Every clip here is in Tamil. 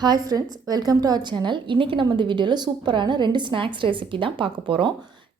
Hi friends welcome to our channel இன்றைக்கி நம்ம இந்த வீடியோவில் சூப்பரான ரெண்டு ஸ்நாக்ஸ் ரெசிபி தான் பார்க்க போகிறோம்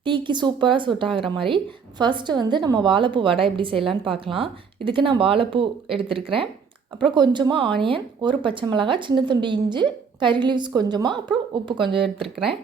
டீக்கு சூப்பராக சூட் ஆகிற மாதிரி. ஃபஸ்ட்டு வந்து நம்ம வாழைப்பூ வடை எப்படி செய்யலான்னு பார்க்கலாம். இதுக்கு நான் வாழைப்பூ எடுத்திருக்கிறேன். அப்புறம் கொஞ்சமாக ஆனியன் ஒரு பச்சை மிளகாய் சின்ன துண்டு இஞ்சி கறி லீவ்ஸ் கொஞ்சமாக அப்புறம் உப்பு கொஞ்சம் எடுத்துருக்கிறேன்.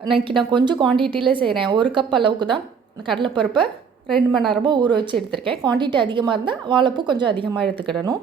இன்னைக்கு நான் கொஞ்சம் குவான்டிட்டியில் செய்கிறேன் ஒரு கப் அளவுக்கு தான் கடலைப்பருப்பை ரெண்டு மணி நேரமாக ஊற வச்சு எடுத்திருக்கேன். குவான்டிட்டி அதிகமாக இருந்தால் வாழைப்பூ கொஞ்சம் அதிகமாக எடுத்துக்கிடணும்.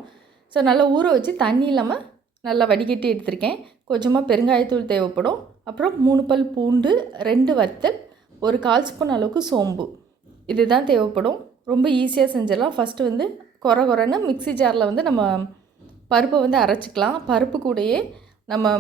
ஸோ நல்லா ஊற வச்சு தண்ணி இல்லாமல் நல்லா வடிகட்டி எடுத்திருக்கேன். கொஞ்சமாக பெருங்காயத்தூள் தேவைப்படும். அப்புறம் மூணு பல் பூண்டு ரெண்டு வத்தல் ஒரு கால் ஸ்பூன் அளவுக்கு சோம்பு. இதுதான் தேவைப்படும். ரொம்ப ஈஸியாக செஞ்சிடலாம். ஃபஸ்ட்டு வந்து குறை குறைன்னு மிக்ஸி ஜாரில் வந்து நம்ம பருப்பை வந்து அரைச்சிக்கலாம். பருப்பு கூடயே நம்ம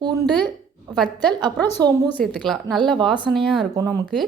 பூண்டு வத்தல் அப்புறம் சோம்பும் சேர்த்துக்கலாம். நல்ல வாசனையாக இருக்கும் நமக்கு.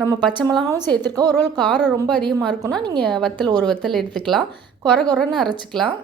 நம்ம பச்சை மிளகாவும் சேர்த்துருக்கோம். ஒரு காரம் ரொம்ப அதிகமாக இருக்குன்னா நீங்கள் வத்தல் ஒரு வத்தல் எடுத்துக்கலாம். குறை குறைன்னு அரைச்சிக்கலாம்.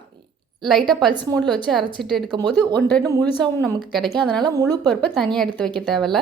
லைட்டாக பல்ஸ் மோடில் வச்சு அரைச்சிட்டு எடுக்கும்போது ஒன்று ரெண்டு முழுசாகவும் நமக்கு கிடைக்கும். அதனால் முழு பருப்பை தனியாக எடுத்து வைக்க தேவையில்ல.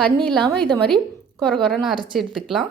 தண்ணி இல்லாமல் இதை மாதிரி குறை குறைன்னு அரைச்சி எடுத்துக்கலாம்.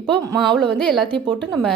இப்போது மாவில் வந்து எல்லாத்தையும் போட்டு நம்ம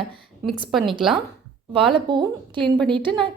மிக்ஸ் பண்ணிக்கலாம். வாழைப்பூவும் க்ளீன் பண்ணிவிட்டு நான்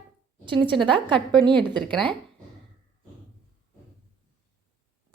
சின்ன சின்னதாக கட் பண்ணி எடுத்துருக்கிறேன்.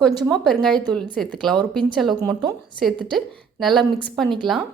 கொஞ்சமாக பெருங்காயத்தூள் சேர்த்துக்கலாம். ஒரு பிஞ்ச் அளவுக்கு மட்டும் சேர்த்துட்டு நல்லா மிக்ஸ் பண்ணிக்கலாம்.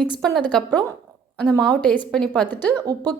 மிக்ஸ் பண்ணதுக்கப்புறம் அந்த மாவு டேஸ்ட் பண்ணி பார்த்துட்டு உப்பு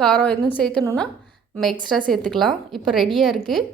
காரம் எதுவும் சேர்க்கணுன்னா நம்ம எக்ஸ்ட்ரா சேர்த்துக்கலாம். இப்போ ரெடியாக இருக்குது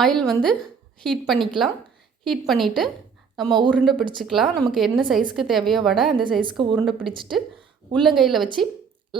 ஆயில் வந்து ஹீட் பண்ணிக்கலாம். ஹீட் பண்ணிவிட்டு நம்ம உருண்டை பிடிச்சிக்கலாம். நமக்கு என்ன சைஸ்க்கு தேவையோ வடை அந்த சைஸ்க்கு உருண்டை பிடிச்சிட்டு உள்ளங்கையில் வச்சு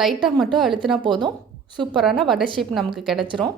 லைட்டாக மட்டும் அழுத்தினா போதும். சூப்பரான வடை ஷேப் நமக்கு கிடச்சிரும்.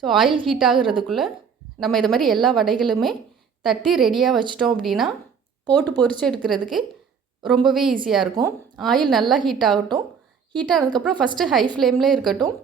ஸோ ஆயில் ஹீட் ஆகுறதுக்குள்ளே நம்ம இது மாதிரி எல்லா வடைகளுமே தட்டி ரெடியாக வச்சிட்டோம் அப்படின்னா போட்டு பொரிச்சு எடுக்கிறதுக்கு ரொம்பவே ஈஸியாக இருக்கும். ஆயில் நல்லா ஹீட் ஆகட்டும். ஹீட் ஆனதுக்கப்புறம் ஃபஸ்ட்டு ஹை ஃப்ளேம்லேயே இருக்கட்டும்.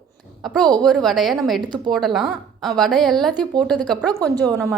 அப்புறம் ஒவ்வொரு வடையாக நம்ம எடுத்து போடலாம். வடை எல்லாத்தையும் போட்டதுக்கப்புறம் கொஞ்சம் நம்ம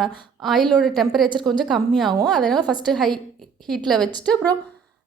ஆயிலோட டெம்பரேச்சர் கொஞ்சம் கம்மியாகும். அதனால் ஃபஸ்ட்டு ஹை ஹீட்டில் வச்சுட்டு அப்புறம்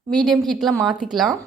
மீடியம் ஹீட்டில் மாற்றிக்கலாம்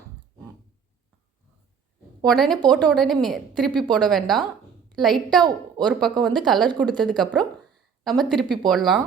உடனே போட்ட உடனே திருப்பி போட வேண்டாம். லைட்டாக ஒரு பக்கம் வந்து கலர் கொடுத்ததுக்கப்புறம் நம்ம திருப்பி போடலாம்.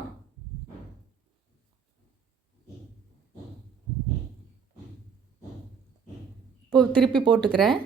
இப்போது திருப்பி போட்டுக்கிறேன்.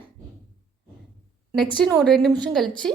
நெக்ஸ்ட் இன்னும் ஒரு ரெண்டு நிமிஷம் கழித்து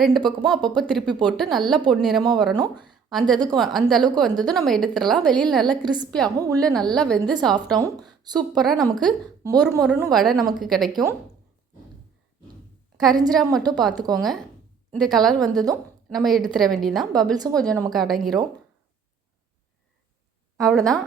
ரெண்டு பக்கமும் அப்பப்போ திருப்பி போட்டு நல்லா பொன்னிறமாக வரணும். அந்த இதுக்கு அந்த அளவுக்கு வந்ததும் நம்ம எடுத்துடலாம். வெளியில் நல்லா கிறிஸ்பியாகவும் உள்ளே நல்லா வெந்து சாஃப்டாகவும் சூப்பராக நமக்கு மொறு மொறுன்னு வடை நமக்கு கிடைக்கும். கரிஞ்சிரா மட்டும் பார்த்துக்கோங்க. இந்த கலர் வந்ததும் நம்ம எடுத்துட வேண்டியதுதான். பபிள்ஸும் கொஞ்சம் நமக்கு அடங்கிரும். அவ்வளோதான்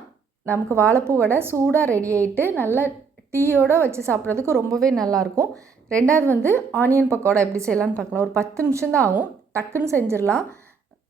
நமக்கு வாழைப்பூ வடை சூடாக ரெடி ஆகிட்டு நல்லா டீயோடு வச்சு சாப்பிட்றதுக்கு ரொம்பவே நல்லாயிருக்கும். ரெண்டாவது வந்து ஆனியன் பக்கோடா எப்படி செய்யலான்னு பார்க்கலாம். ஒரு பத்து நிமிஷம் தான் ஆகும். டக்குன்னு செஞ்சிடலாம்.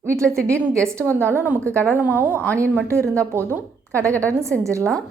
வீட்டில் திடீர்னு கெஸ்ட்டு வந்தாலும் நமக்கு கடலமாகவும் ஆனியன் மட்டும் இருந்தால் போதும். கடை கடன்னு செஞ்சிடலாம்.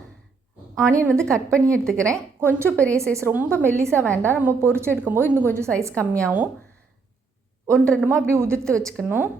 ஆனியன் வந்து கட் பண்ணி எடுத்துக்கிறேன். கொஞ்சம் பெரிய சைஸ் ரொம்ப மெல்லிஸாக வேண்டாம். நம்ம பொறிச்சு எடுக்கும்போது இன்னும் கொஞ்சம் சைஸ் கம்மியாகும். ஒன்று ரெண்டுமா அப்படியே உதிர்த்து வச்சுக்கணும்.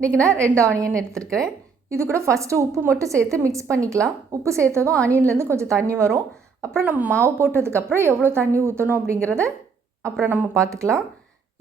இன்றைக்கி நான் ரெண்டு ஆனியன் எடுத்துருக்கிறேன். இது கூட ஃபஸ்ட்டு உப்பு மட்டும் சேர்த்து மிக்ஸ் பண்ணிக்கலாம். உப்பு சேர்த்ததும் ஆனியன்லேருந்து கொஞ்சம் தண்ணி வரும். அப்புறம் நம்ம மாவு போட்டதுக்கப்புறம் எவ்வளோ தண்ணி ஊற்றணும் அப்படிங்கிறத அப்புறம் நம்ம பார்த்துக்கலாம்.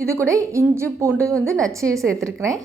இது கூட இஞ்சி பூண்டு வந்து நச்சு சேர்த்துருக்குறேன்.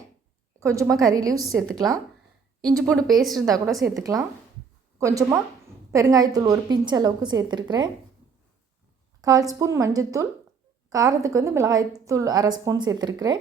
கொஞ்சமாக கறி லீவ்ஸ் சேர்த்துக்கலாம். இஞ்சி பூண்டு பேஸ்ட் இருந்தால் கூட சேர்த்துக்கலாம். கொஞ்சமாக பெருங்காயத்தூள் ஒரு பிஞ்ச் அளவுக்கு சேர்த்துருக்குறேன். கால் ஸ்பூன் மஞ்சத்தூள். காரத்துக்கு வந்து மிளகாய்த்தூள் அரை ஸ்பூன் சேர்த்துருக்குறேன்.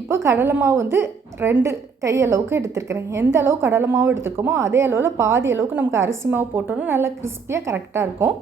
இப்போ கடலை மாவு வந்து ரெண்டு கை அளவுக்கு எடுத்துருக்கிறேன். எந்த அளவு கடலை மாவு எடுத்துக்கோமோ அதே அளவில் பாதி அளவுக்கு நமக்கு அரிசி மாவு போட்டோன்னா நல்லா கிறிஸ்பியாக கரெக்டாக இருக்கும்.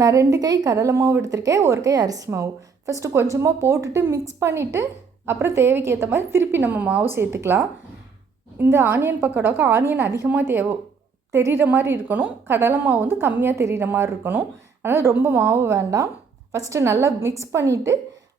நான் ரெண்டு கை கடலை மாவு எடுத்திருக்கேன் ஒரு கை அரிசி மாவு. ஃபஸ்ட்டு கொஞ்சமாக போட்டுட்டு மிக்ஸ் பண்ணிவிட்டு அப்புறம் தேவைக்கு ஏற்ற மாதிரி திருப்பி நம்ம மாவு சேர்த்துக்கலாம். இந்த ஆனியன் பக்கோடாவுக்கு ஆனியன் அதிகமாக தேவை தெரிகிற மாதிரி இருக்கணும். கடலை மாவு வந்து கம்மியாக தெரிகிற மாதிரி இருக்கணும். அதனால் ரொம்ப மாவு வேண்டாம். ஃபஸ்ட்டு நல்லா மிக்ஸ் பண்ணிவிட்டு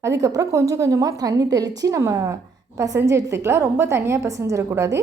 அதுக்கப்புறம் கொஞ்சம் கொஞ்சமாக தண்ணி தெளித்து நம்ம பிசைஞ்சு எடுத்துக்கலாம். ரொம்ப தனியாக பிசைஞ்சிடக்கூடாது.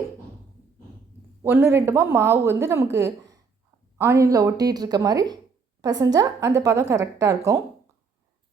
ஒன்று ரெண்டுமா மாவு வந்து நமக்கு ஆனியனில் ஒட்டிகிட்டு இருக்க மாதிரி பிசைஞ்சால் அந்த பதம் கரெக்டாக இருக்கும்.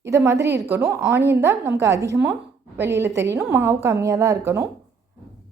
இதை மாதிரி இருக்கணும். ஆனியன் தான் நமக்கு அதிகமாக வெளியில் தெரியணும். மாவு கம்மியாக தான் இருக்கணும்.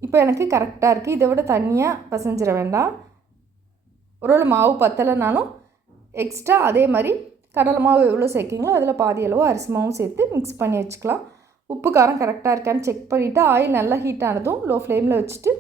இப்போ எனக்கு கரெக்டாக இருக்குது இதை விட தனியாக பிசைஞ்சிட வேண்டாம். ஒரு மாவு பத்தலைனாலும் எக்ஸ்ட்ரா அதே மாதிரி கடலை மாவு எவ்வளோ சேர்க்கிங்களோ அதில் பாதி அளவு அரிசி மாவும் சேர்த்து மிக்ஸ் பண்ணி வச்சுக்கலாம். உப்பு காரம் கரெக்டாக இருக்கான்னு செக் பண்ணிவிட்டு ஆயில் நல்லா ஹீட் ஆனதும் லோ ஃப்ளேமில் வச்சுட்டு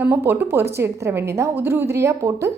நம்ம போட்டு பொறிச்சு எடுத்துட வேண்டியதான் உதிரி உதிரியாக போட்டு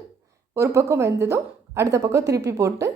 ஒரு பக்கம் வெந்ததும் அடுத்த பக்கம் திருப்பி போட்டு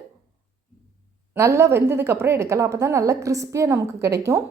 நல்லா வெந்ததுக்கப்புறம் எடுக்கலாம். அப்போ தான் நல்லா கிறிஸ்பியாக நமக்கு கிடைக்கும்.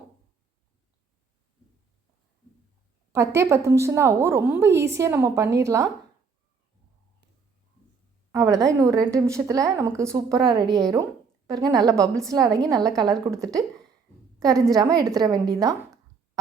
பத்தே பத்து நிமிஷம் தான் ஆகும் ரொம்ப ஈஸியாக நம்ம பண்ணிடலாம் அவ்வளோதான் இன்னும் ஒரு ரெண்டு நிமிஷத்தில் நமக்கு சூப்பராக ரெடி ஆயிரும். பாருங்கள் நல்லா பபிள்ஸ்லாம் அடங்கி நல்லா கலர் கொடுத்துட்டு கரிஞ்சிடாமல் எடுத்துட வேண்டியதான்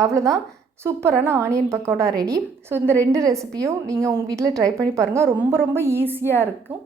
அவ்வளோதான் சூப்பரான ஆனியன் பக்கோடா ரெடி ஸோ இந்த ரெண்டு ரெசிப்பியும் நீங்கள் உங்கள் வீட்டில் ட்ரை பண்ணி பாருங்கள் ரொம்ப ரொம்ப ஈஸியாக இருக்கும்.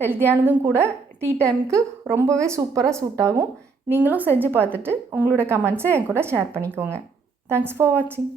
ஹெல்த்தியானதும் கூட டீ டைமுக்கு ரொம்பவே சூப்பராக சூட் ஆகும். நீங்களும் செஞ்சு பார்த்துட்டு உங்களோட கமெண்ட்ஸை என் கூட ஷேர் பண்ணிக்கோங்க. தேங்க்ஸ் ஃபார் வாட்சிங்